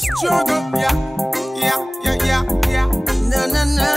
struggle. Yeah, yeah, yeah, yeah, yeah. Na na na,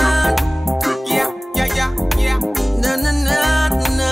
Yeah, yeah, yeah, yeah. na na na na.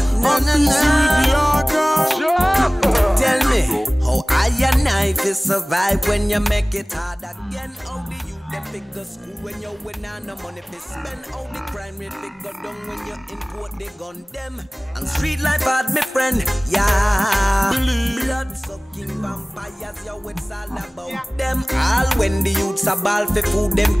Morgan, Na, I'm na, na. organ. Tell me how I and I fi survive when you make it hard again. Oh, how the youth they pick the school when you win and no money fi spend. All the crime rate fi go down when you import the gun them. And street life hard, me friend, yeah. Blood sucking vampires, yo, it's all about them. All when the youths are ball fi food them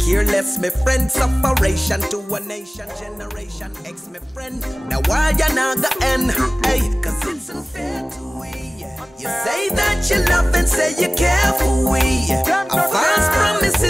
careless, me friend. Separation to a nation, generation X, me friend. Now why you not go end? Hey, cause it's unfair to we. You say that you love and say you care for we. False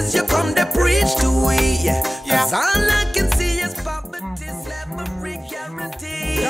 promises you come to preach to we. Cause all I can see is poverty, slavery guaranteed.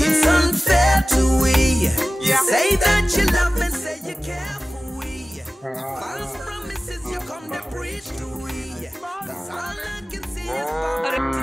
It's unfair to we. You say that you love and say you care for we. False promises you come to preach to we. Cause all I can see is poverty,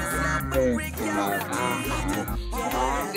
slavery guaranteed.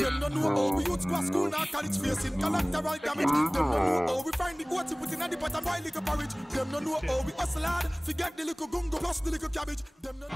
Them no know how we youths go to school now college facing collateral damage. Them no know how we find the goatee put in the pot and boil little porridge. Them no know how we hustle hard, forget the little gungo plus the little cabbage. Them no know.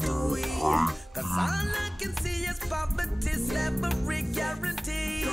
To we, cause all I can see is poverty, slavery guaranteed.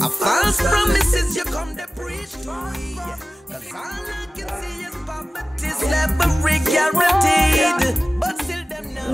A false promises you come to preach cause all I can see is poverty, slavery guaranteed. But still them now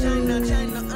China, China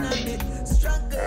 we're in the struggle.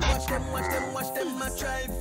Watch them, watch them, watch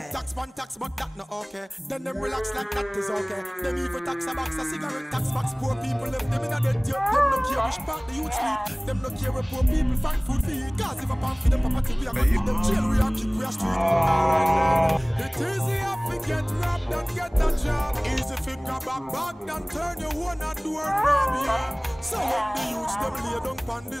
tax on tax, but that not okay. Then them relax like that is okay. Them even tax a box, a cigarette tax box. Poor people left them in a dead job. Them no care which part the youth sleep. Them no care where poor people find food to eat. Cause if a pound for them property, we are gonna put them jail, we are kick, we are street. Alright then. It easier to get robbed than get a job. Easy to grab a bag than turn your one a door knob, yeah. So let the youths them lay down on the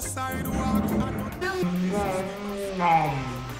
sidewalk. and-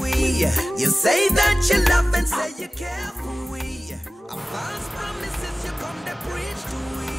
we. You say that you love and say you care for we. A false promises you come to preach to we.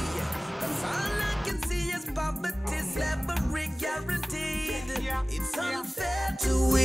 Cause all I can see is poverty, slavery guaranteed. It's unfair to we.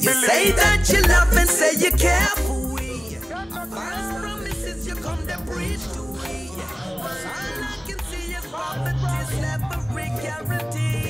You say that you love and say you care for we. A false promises you come to preach to we. Cause all I can see is poverty, slavery guaranteed.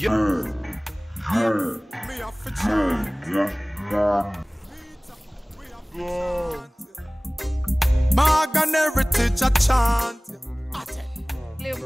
Yeah. Me have to try. Morgan heritage a chant. Turf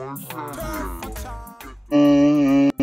a chant.